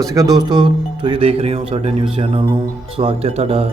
ਸਤਿ ਸ਼੍ਰੀ ਅਕਾਲ ਦੋਸਤੋ, ਤੁਸੀਂ ਦੇਖ ਰਹੇ ਹੋ ਸਾਡੇ ਨਿਊਜ਼ ਚੈਨਲ ਨੂੰ। ਸਵਾਗਤ ਹੈ ਤੁਹਾਡਾ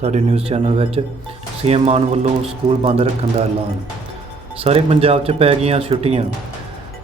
ਸਾਡੇ ਨਿਊਜ਼ ਚੈਨਲ ਵਿੱਚ। ਸੀਐਮ ਮਾਨ ਵੱਲੋਂ ਸਕੂਲ ਬੰਦ ਰੱਖਣ ਦਾ ਐਲਾਨ। ਸਾਰੇ ਪੰਜਾਬ 'ਚ ਪੈ ਗਈਆਂ ਛੁੱਟੀਆਂ।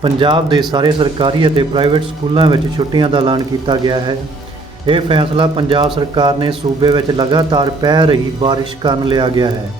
ਪੰਜਾਬ ਦੇ ਸਾਰੇ ਸਰਕਾਰੀ ਅਤੇ ਪ੍ਰਾਈਵੇਟ ਸਕੂਲਾਂ ਵਿੱਚ ਛੁੱਟੀਆਂ ਦਾ ਐਲਾਨ ਕੀਤਾ ਗਿਆ ਹੈ। ਇਹ ਫੈਸਲਾ ਪੰਜਾਬ ਸਰਕਾਰ ਨੇ ਸੂਬੇ ਵਿੱਚ ਲਗਾਤਾਰ ਪੈ ਰਹੀ ਬਾਰਿਸ਼ ਕਾਰਨ ਲਿਆ ਗਿਆ ਹੈ।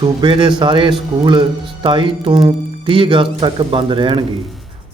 ਸੂਬੇ ਦੇ ਸਾਰੇ ਸਕੂਲ 27 ਤੋਂ 30 ਅਗਸਤ ਤੱਕ ਬੰਦ ਰਹਿਣਗੇ।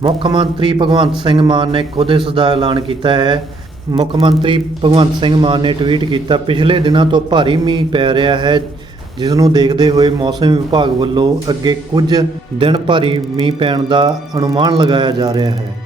ਮੁੱਖ ਮੰਤਰੀ ਭਗਵੰਤ ਸਿੰਘ ਮਾਨ ਨੇ ਖੁਦ ਇਸ ਦਾ ਐਲਾਨ ਕੀਤਾ ਹੈ। ਮੁੱਖ ਮੰਤਰੀ ਭਗਵੰਤ ਸਿੰਘ ਮਾਨ ਨੇ ਟਵੀਟ ਕੀਤਾ, ਪਿਛਲੇ ਦਿਨਾਂ ਤੋਂ ਭਾਰੀ ਮੀਂਹ ਪੈ ਰਿਹਾ ਹੈ, ਜਿਸ ਨੂੰ ਦੇਖਦੇ ਹੋਏ ਮੌਸਮ ਵਿਭਾਗ ਵੱਲੋਂ ਅੱਗੇ ਕੁਝ ਦਿਨ ਭਾਰੀ ਮੀਂਹ ਪੈਣ ਦਾ ਅਨੁਮਾਨ ਲਗਾਇਆ ਜਾ ਰਿਹਾ ਹੈ।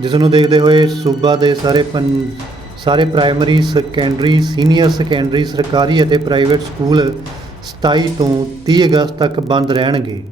ਜਿਸ ਨੂੰ ਦੇਖਦੇ ਹੋਏ ਸੂਬਾ ਦੇ ਸਾਰੇ ਪੰ, ਸਾਰੇ ਪ੍ਰਾਇਮਰੀ, ਸੈਕੰਡਰੀ, ਸੀਨੀਅਰ ਸੈਕੰਡਰੀ, ਸਰਕਾਰੀ ਅਤੇ ਪ੍ਰਾਈਵੇਟ ਸਕੂਲ 27 ਤੋਂ 30 ਅਗਸਤ ਤੱਕ ਬੰਦ ਰਹਿਣਗੇ।